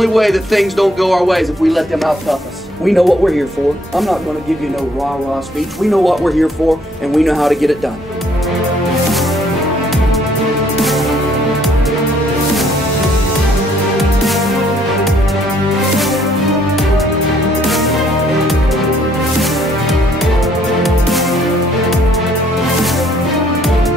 only way that things don't go our way is if we let them out tough us. We know what we're here for. I'm not going to give you no rah-rah speech. We know what we're here for, and we know how to get it done.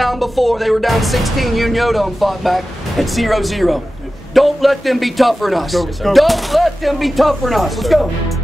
Down before. They were down 16. You and and fought back at 0-0. Don't let them be tougher than us. Don't let them be tougher than us. Let's go.